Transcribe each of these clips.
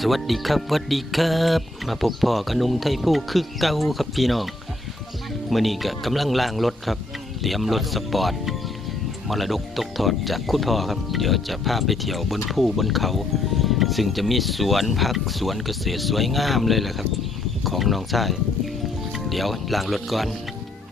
สวัสดีครับสวัสดีครับ มาพบพ่อกับนุ่มไทยผู้คือเก่าครับพี่น้องมื่อนี้ก็กำลังล่างรถครับ เตรียมรถสปอร์ตมรดกตกทอดจากคุณพ่อครับ เดี๋ยวจะพาไปเที่ยวบนภูบนเขา ซึ่งจะมีสวนพักสวนเกษตรสวยงามเลยแหละครับ ของน้องชายเดี๋ยวล่างรถก่อน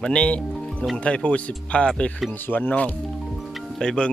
วันนี้หนุ่มไทยผู้สิบพาไปขึ้นสวนน้อง ไปเบิง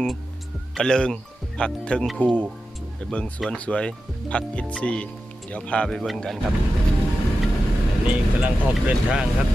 กระเลิงผักเทิงภู เบิงสวนสวยพักอินซีย์เดี๋ยวพาไปเบิงกันครับอันนี้กำลังออกเดินทางครับ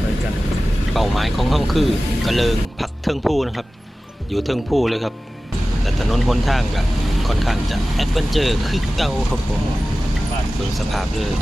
ไปกันเป้าหมายของห้องคือกระเลิงพักเทิงภูนะครับ อยู่เทิงภูเลยครับ แต่ถนนหนทางก็ค่อนข้างจะแอดเวนเจอร์คือเก่าครับผมบ้านเบิงสภาพเลย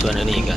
ส่วนอันนี้ก็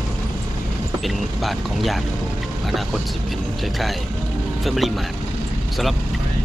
เป็นบ้านของญาติครับผมอนาคตจะเป็นคล้ายๆ Family Mart สำหรับ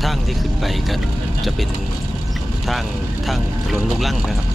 ทางที่ขึ้นไปก็จะเป็น ทางทางถนนลูกลังนะครับ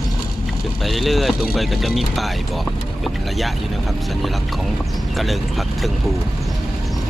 ขึ้นไปเรื่อยๆตรงไปก็จะมีป้ายบอกเป็นระยะอยู่นะครับ สัญลักษณ์ของกระเลิงพักเทิงภู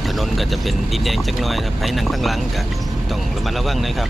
ถนนก็จะเป็นดินแดงจักน้อยครับให้นั่งทั้งหลังก็ต้องระมัดระวังนะครับ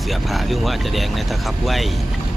เสื้อผ้าที่ว่าจะแดงนะถ้าขับไว้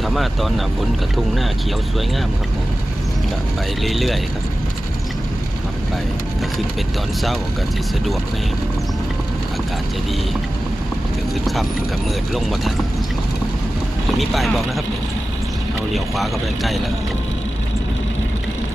ถ้ามาตอนหนาฝนกระทุ่งหน้าเขียวสวยงามครับผมก็ไปเรื่อยๆครับขับไปถ้าขึ้นเป็นตอนเช้าก็จะสะดวกแน่อากาศจะดีถ้าขึ้นค่ำมันก็มืดลงบ่ทัน จะมีป้ายบอกนะครับ เอาเลี้ยวขวาเข้าไปใกล้แล้ว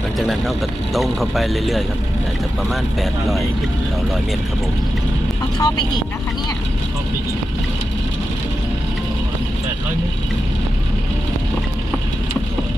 หลังจากนั้นเราก็ตรงเข้าไปเรื่อยๆครับน่าจะประมาณ800เรา100เมตรครับผมต้องเข้าไปอีกนะคะเนี่ยเข้าไปอีก800เมตร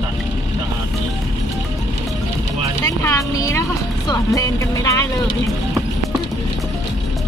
ตัดสะอาดนี้วันเส้นทางนี้นะคะสวนเลนกันไม่ได้เลย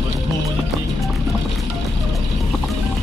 บนภูจริง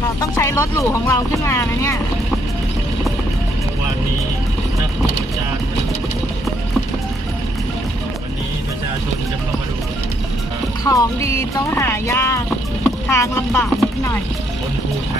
เราต้องใช้รถหรูของเราขึ้นมานะเนี่ย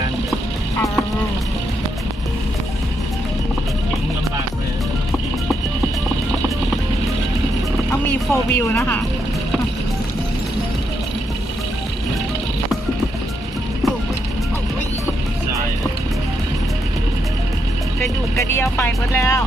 างเออรถเก๋งลำบากเลยรถเก๋งต้องมีโฟวิวนะคะโอ้ยโอ้ยใช่กระดูกกระเดียวไปหมดแล้ว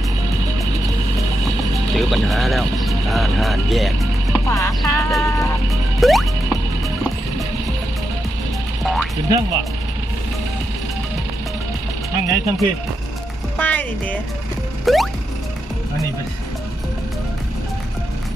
เจอปัญหาแล้วห้านห้านแยก ขวาค่ะ ขึ้นเท่งวะทางไหนทางพี่ป้ายดิเด้อันนี้เป็น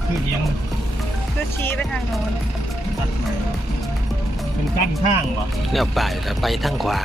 คือเอียงก็ชี้ไปทางโน้นตัดใหม่เป็นกั้นข้างวะแนวป่ายแต่ไปทางขวา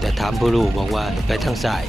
แต่ถามผู้รู้บอกว่าไปทางซ้าย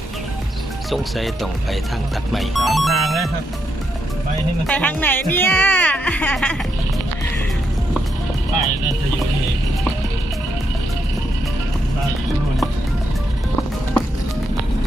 สงสัยต้องไปทางตัดใหม่สามทางแล้วครับไปให้มันไปทางไหนเนี่ยป้ายนั่นจะอยู่นี่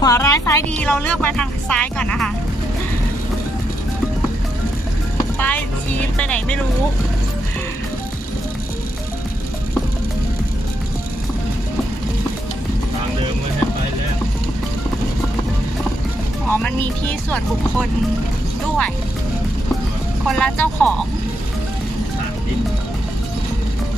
ขวาร้ายซ้ายดีเราเลือกไปทางซ้ายก่อนนะคะป้ายชี้ไปไหนไม่รู้ทางเดิมไม่ให้ไปแล้วอ๋อมันมีที่ส่วนบุคคลด้วย คนละเจ้าของ ทางดิน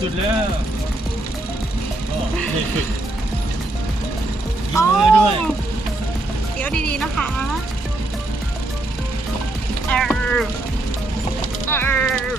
สุดแล้วทางดีสุดแล้วก็นี่ฝึกยิงมือด้วยเดี๋ยวดีๆนะคะเออเออ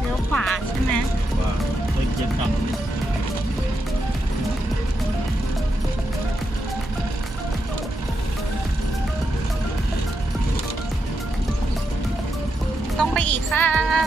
เลี้ยวขวาใช่ไหมว่าไม่เกียร์ต่ำต้อ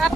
ครับ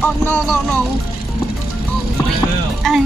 โอ้ no no no อัน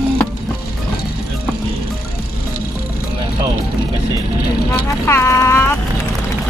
นะครับ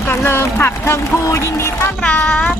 ก็เริ่มผักเทิงภูยินดีต้อนรับ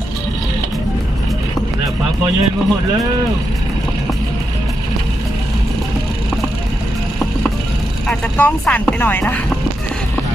น่ะปลาคอยืนมาหมดแล้วอาจจะกล้องสั่นไปหน่อยนะ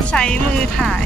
ใช้มือถ่าย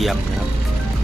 ตรียมนะครับ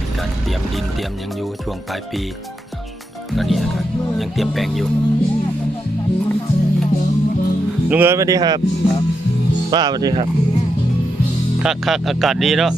มีการเตรียมดินเตรียมหยังอยู่ช่วงปลายปีก็นี่นะครับยังเตรียมแปลงอยู่ลุงเอิร์ธสวัสดีครับป้าสวัสดีครับคักคักอากาศดีแล้ว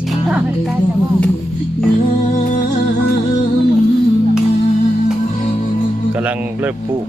กำลังเริ่มปลูก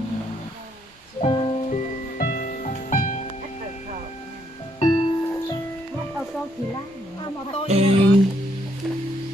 เอง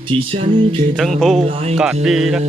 ที่ฉันเคยทั้งภูอากาศดีนะ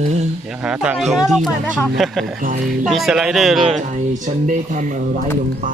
เดี๋ยวหาทางลงที่รักฉันกับใครมีสไลเดอร์เลยใจฉันได้ทำอะไรลงไป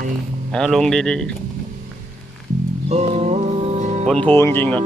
หาลงดีโอ้ๆ บนภูจริงๆเนอะ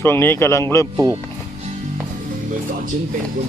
ช่วงนี้กำลังเริ่มปลูก เมื่อก่อนฉันเป็นคน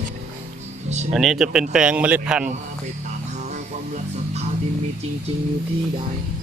อันนี้จะเป็นแปลงเมล็ดพันธุ์ ไปตามหาความรักสัมพันธ์ที่มีจริงๆอยู่ที่ใดฉันสับสน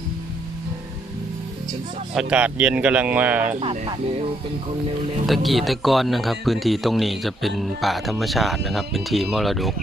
อากาศเย็นกำลังมาแหลกเลวเป็นคนเลวๆตะกี้ตะกอนนะครับ พื้นที่ตรงนี้จะเป็นป่าธรรมชาตินะครับ เป็นที่มรดก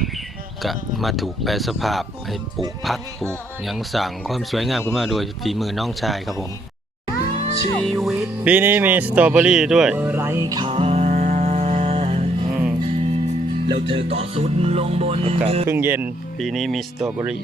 ก็มาถูกแปลสภาพให้ปลูกพักปลูกหยังสั่งความสวยงามขึ้นมาโดยฝีมือน้องชายครับผมชีวิตปีนี้มีสตรอเบอรี่ด้วยไร้ค่าอืมแล้วเธอก็สุดลงบนอากาศเพิ่งเย็นปีนี้มีสตรอเบอรี่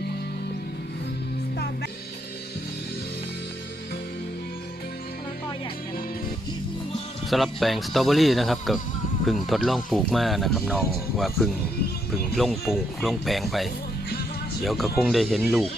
สำหรับแปลงสตรอเบอรี่นะครับกับเพึ่งทดลองปลูกมานะครับน้องว่าเพึ่งเพึ่งลงปลูกลงแปลงไป เดี๋ยวก็คงได้เห็นลูก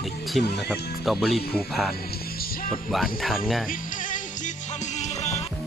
เด็กชิมนะครับสตรอเบอรี่ภูพานรสหวานทานง่าย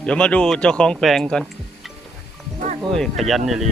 เดี๋ยวมาดูเจ้าของแปลงก่อนโอ้ยขยันอย่าลี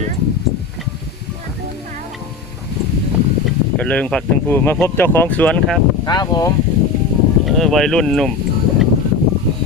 กระเลิงผักทั้งผู้มาพบเจ้าของสวนครับ ครับผม เออวัยรุ่นหนุ่ม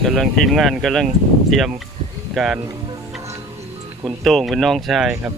กำลังทีมงานกำลังเตรียมการคุณโต้งเป็นน้องชายครับ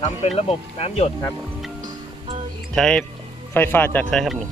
ทำเป็นระบบน้ำหยดครับ ใช้ไฟฟ้าจากใช้ครับนี่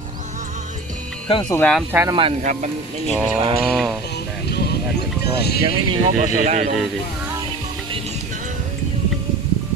เครื่องสูบน้ำใช้น้ำมันครับ มันไม่มีอ๋อไฟฟ้ายังไม่มีงบดีเอาโซดีล่าดีร์ลดีงดี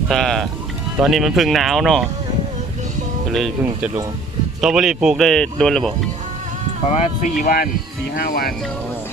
ถ้าตอนนี้มันเพิ่งหนาวเนาะก็เลยเพิ่งจะลงสตรอเบอรี่ปลูกได้โดนระบบ ประมาณสี่วันสี่ห้าวัน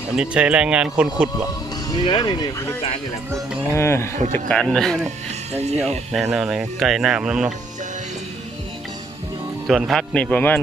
อันนี้ใช้แรงงานคนขุดวะมีเยอะเลยนี่บริการนี่แหละคุณเออผู้จัดการเลยอย่างเดียวแน่นอนเลยไก่น้ำน้ำเนาะส่วนพักนี่ประมาณ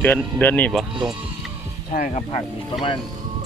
เดือนเดือนนี้ปะลงใช่ครับผักอีกประมาณ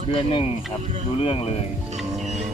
เดือนหนึ่งครับรู้เรื่องเลย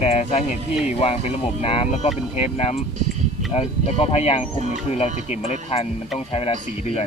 แต่สาเหตุที่วางเป็นระบบน้ำแล้วก็เป็นเทปน้ำแล้วแล้วก็พยางคุมเนี่ยคือเราจะเก็บเมล็ดพันธุ์มันต้องใช้เวลาสี่เดือน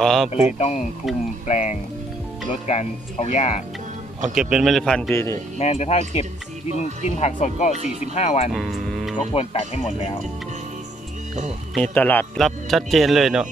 อ๋อก็ปเลลูยกต้องคลุมแปลงลดการเอาหญ้าเอาเก็บเป็นเมล็ดพันธุ์ปีนี่แม้แต่ถ้าเก็บกินกินผักสดก็ 45 วัน อืมก็ควรตัดให้หมดแล้วโอ้มีตลาดรับชัดเจนเลยเนาะ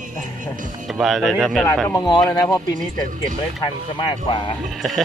สบายตเลอนยนี้ถ้าตเมล็ดลาดพันต้องธุ์ มางอเลยนะ เพราะปีนี้จะเก็บเมล็ดพันธุ์ซะมากกว่า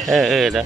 เออเออนะ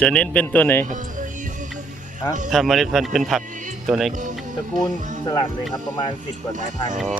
จะเน้นเป็นตัวไหนครับฮะ ถ้าเมล็ดพันธุ์เป็นผักตัวไหนตระกูลสลัดเลยครับประมาณ 10 กว่าสายพันธุ์ อ๋อ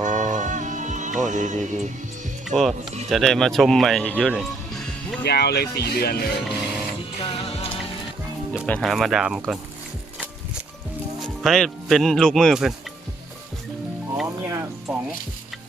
โอ้ดีดีดีโอ้จะได้มาชมใหม่อีกเยอะเลยยาวเลย4เดือนเลยอ๋อเดี๋ยวไปหามาดามก่อนให้เป็นลูกมือเพื่อนอ๋อมีอาป๋อง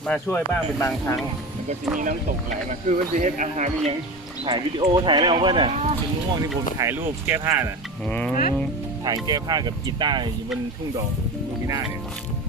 มาช่วยบ้างเป็นบางครั้งมันก็จะมีน้ำตกไหลมาคือมันจะเฮ็ดอาหารมีอย่างถ่ายวิดีโอถ่ายอะไรเอาเพื่อนอะเป็นม่วงที่ผมถ่ายรูปแก้ผ้าน่ะ อืมถ่ายแก้ผ้ากับกีตาร์อยู่บนทุ่งดอกลูมิน่าเนี่ย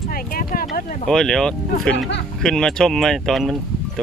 ใส่แก้ผ้าเบิดเลยบอกโอ้ยเดี๋ยวขึ้นขึ้นมาชมไหมตอนมันโต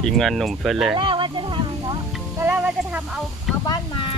ทีมงานหนุ่มไฟตแรอนงแรกว่าจะทำเนาะตอนแรกว่าจะทำเอาเอาบ้านไม้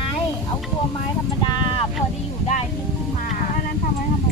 เอาครัวไม้ธรรมดา พอได้อยู่ได้ที่ขึ้นมาอันนั้นทำไว้ทำไม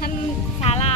ทำศาลา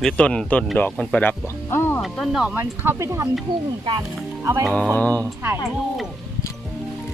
หรือต้นต้นดอกมันประดับบ่อ๋อต้นหน่อมันเข้าไปทำทุ่งกัน เอาไว้ให้คนอ๋อถ่ายรูป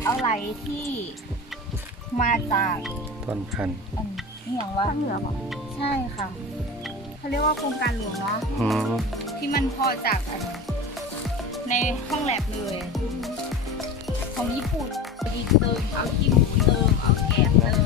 เอาไหลที่ มาจากต้นพันธุ์อันนี่อย่างว่าภาคเหนือบอกใช่ค่ะเขาเรียกว่าโครงการหลวงเนาะอืมที่มันพอจากอันในห้องแลบเลย ของญี่ปุ่นดินเติมเอาขี้หมูเติมเอาแกะเติม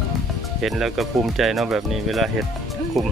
เห็นแล้วก็ภูมิใจเนาะแบบนี้เวลาเห็ดคุม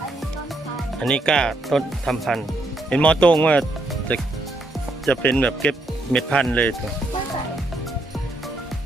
อันนี้ต้นพันธุ์อันนี้กล้าต้นทำพันธุ์ เห็นหมอโต้งว่าจะจะเป็นแบบเก็บเม็ดพันธุ์เลยตัว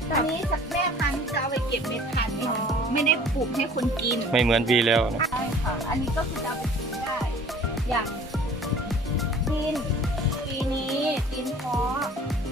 ตอนนี้จากแม่พันธุ์จะเอาไปเก็บเม็ดพันธุ์เองไม่ได้ปลูกให้คนกินไม่เหมือนปีแล้วนะใช่ค่ะ อันนี้ก็คือจะเอาไปกินได้ อย่างตีนปีนี้ตีนเพาะ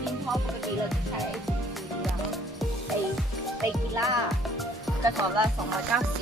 ตีนเพาะปกติเราจะใช้ไอ้สีเหลืองไอ้ไตรกีล่ากระสอบละ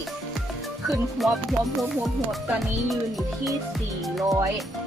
290 ขึ้นหัวหัวหัวหัวหัวตอนนี้ยืนอยู่ที่400 30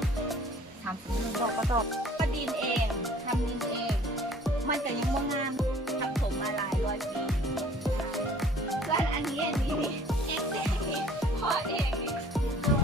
ดอกประดอบก็ดินเองทำดินเอง มันจะยังว่งามทับถมมาหลายร้อยปีส่วนอันนี้อันนี้นี่เองเองนี่พ่อเองนี่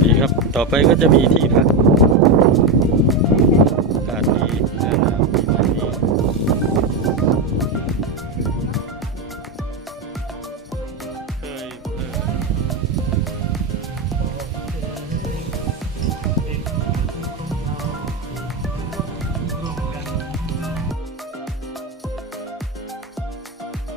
ดีครับ ต่อไปก็จะมีที่พัก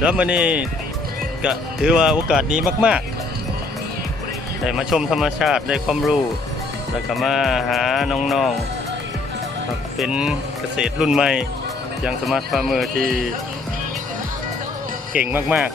แล้วมันนี่ก็ถือว่าโอกาสดีมากๆ ได้มาชมธรรมชาติได้ความรู้ แล้วก็มาหาน้องๆครับเป็นเกษตรรุ่นใหม่อย่างสมาร์ทฟาร์มเมอร์ที่เก่งมาก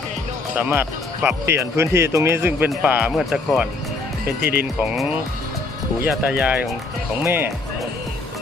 ๆ สามารถปรับเปลี่ยนพื้นที่ตรงนี้ซึ่งเป็นป่าเมื่อแต่ก่อนเป็นที่ดินของปู่ย่าตายายของของแม่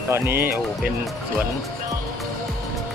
ตอนนี้โอ้เป็นสวน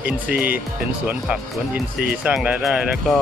อินทรีย์เป็นสวนผักสวนอินทรีย์สร้างรายได้ แล้วก็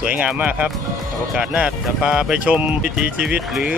สวยงามมากครับโอกาสหน้าจะพาไปชมวิถีชีวิตหรือ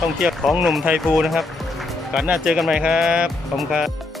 ท่องเที่ยวของหนุ่มไทยภูนะครับโอกาสหน้าเจอกันใหม่ครับขอบคุณครับ